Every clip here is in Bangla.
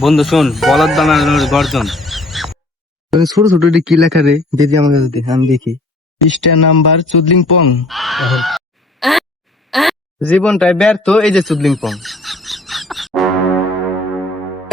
বন্ধু, শোন, বলদ বানানোর গর্জন। ছোট ছোট কি লেখা রে? দিদি আমাকে যদি আমি দেখি। পৃষ্ঠা নাম্বার চুদলিং পং জীবনটাই ব্যর্থ, এই যে চুদলিং পং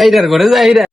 এইটার ঘরে যাই রে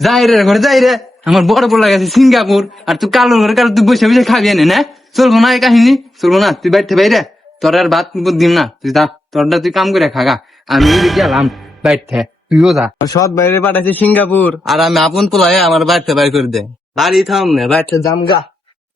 যাই রে ঘরে যাই রে আমার বড় বড় গেছে সিঙ্গাপুর, আর তুই কালো ঘরে কালো, তুই বসে বসে খাবি এনে, না? চলবো না এই কাহিনী? চলবো না, তুই বাইরে বাইরে। তোর আর ভাত দিম না, তুই দা তোরটা তুই কাম করে খাগা আমি গেলাম। বাইরে তুইও যা। সৎ বাইরে পাঠাইছে সিঙ্গাপুর আর আমি আপন পোলায় আমার বাড়িতে বাইর করে দে। বাড়ি থাম না বাড়িতে জাম গা।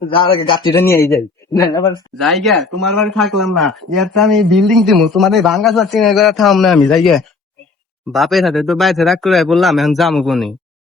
যার আগে গাছিটা নিয়ে যাই। না, আবার যাই গা তোমার বাড়ি থাকলাম না। ইয়ার তো আমি বিল্ডিং দিব তোমার এই ভাঙ্গা চাচ্ছি না করে থাম না আমি যাই গা। বাপের হাতে তো বাইরে রাগ করে বললাম এখন যামু কোনে?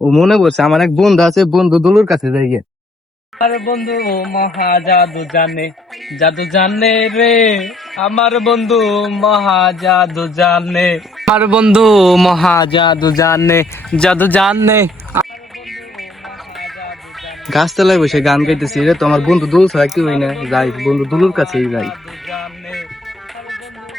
ও মনে করছে আমার এক বন্ধু আছে বন্ধু দলুর কাছে যাই গে। আমার বন্ধু মহা জাদু জানে জাদু জানে রে। আমার বন্ধু মহা জাদু জানে। আমার বন্ধু মহা জাদু জানে জাদু জানে গাছতলায় বসে গান গাইতেছি রে তো আমার বন্ধু দোল ছাড়া কেউ না যাই বন্ধু দলুর কাছেই যাই।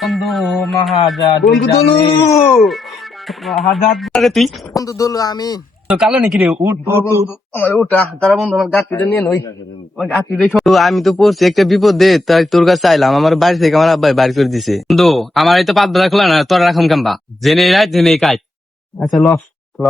বন্ধু মহা জাদু বন্ধু দলু! মহাজাদু তুই? বন্ধু দলু আমি। তো কালো নাকি রে? উঠ আমার ওটা তারা বন্ধু আমার গাছটা নিয়ে নই আমার গাছটা তো আমি তো পড়ছি একটা বিপদ তাই তোর কাছে চাইলাম আমার বাড়ি থেকে আমার আব্বাই বাড়ি করে দিছে। বন্ধু আমার এই তো পাত দাদা খোলা না তোর রাখুন কাম্বা জেনে রাত জেনে কাজ। আচ্ছা ল ল।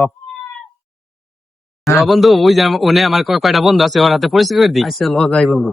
ল বন্ধু ওই যে আমার- ওনে আমার কয়- কয়টা বন্ধু আছে ওর হাতে পরিচয় করে দিই। আচ্ছা ল যাই বন্ধু।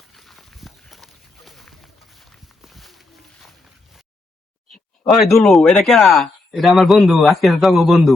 ওই দুলু এটা কেরা? এটা আমার বন্ধু আজকে তো বন্ধু।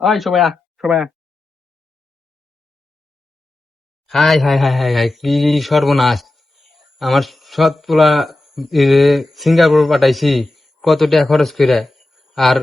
আ, সবাই আ। Hi hi hi hi hi কি সর্বনাশ আমার পোলা এ, সিঙ্গাপুর পাঠাইছি কত টাকা খরচ করে আর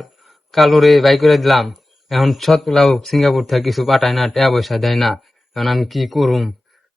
কালোরে বাই করে দিলাম এখন পোলাও সিঙ্গাপুর থেকে কিছু পাঠায় না টাকা পয়সা দেয় না এখন আমি কি করুম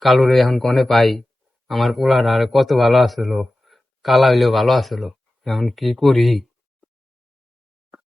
কালোরে এখন কনে পাই আমার পোলার আর কত ভালো আসলো কালা হইলেও ভালো আসলো এখন কি করি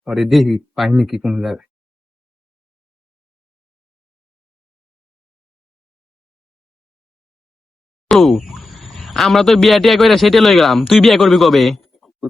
আরে দেখি পাইনি কি কোন জায়গায় আমরা তো বিয়া টিয়া করে সেটা লই গেলাম। তুই বিয়া করবি কবে?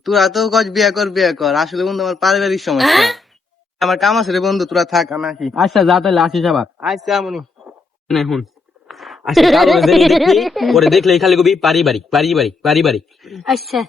তোরা তো কজ বিয়া কর বিয়া কর। আসলে বন্ধু আমার পারিবারিক সমস্যা। আমার কাম আছে রে বন্ধু তোরা থাক আমি আসি। আচ্ছা যা তাহলে আসিস আবার। আচ্ছা আমনি। না এখন আচ্ছা কালো দেখি দেখি। ওরে দেখলেই খালি কবি পারিবারিক পারিবারিক পারিবারিক। আচ্ছা।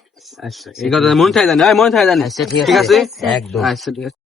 আচ্ছা এই কথা মন থাকে জানি মন থাকে জানি ঠিক আছে। একদম। আচ্ছা ঠিক আছে।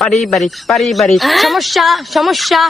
পারিবারিক পারিবারিক সমস্যা সমস্যা।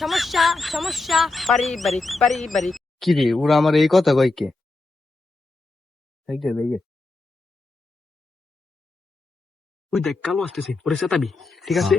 সমস্যা সমস্যা পারিবারিক পারিবারিক কি রে ওরা আমার এই কথা কয় কে। ওই দেখ কালো আসতেছে ওরে সেতাবি ঠিক আছে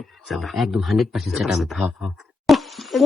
একদম হান্ড্রেড পার্সেন্ট হ্যাঁ হ্যাঁ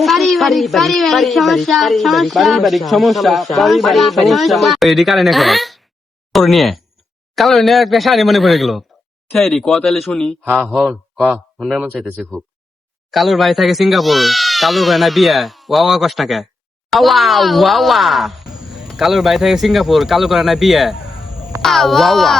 পারিবারিক পারিবারিক সমস্যা পারিবারিক এডি করো তোর নিয়ে কালো নিয়ে একটা শাড়ি মনে পড়ে গেল তাহলে শুনি হ্যাঁ হন ক মনের মন চাইতেছে খুব কালোর ভাই থাকে সিঙ্গাপুর। কালুর ভাই না বিয়া। ওয়া ওয়া কষ্ট ওয়া ওয়া ভাই থাকে সিঙ্গাপুর। কালো করে না বিয়া। ওয়া ওয়া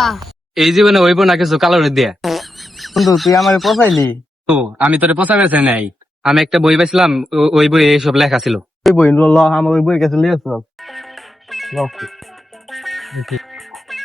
এই জীবনে হইব না কিছু কালোর দিয়া। বন্ধু তুই আমার পচাইলি? তো আমি তোরে পচা বেছে নাই। আমি একটা বই পাইছিলাম ওই বই এইসব লেখা ছিল। ওই বই ল ল, আমার ওই বই কাছে লিয়ে চল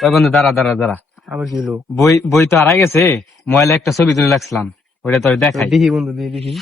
ওই বন্ধু দাঁড়া দাঁড়া দাঁড়া। আবার কি বই বই তো হারাই গেছে। মোবাইলে একটা ছবি তুলে রাখছিলাম। ওইটা তোর দেখাই। দেখি বন্ধু দেখি দেখি।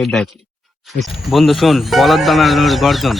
এই দেখ। বন্ধু শোন বলদ বানানোর গর্জন।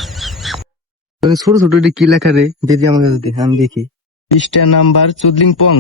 ছোট ছোট এটা কি লেখা রে? দিদি আমাকে যদি আমি দেখি। পৃষ্ঠা নাম্বার চুদলিং পং।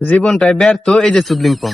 জীবনটাই ব্যর্থ এই যে চুদলিং পং।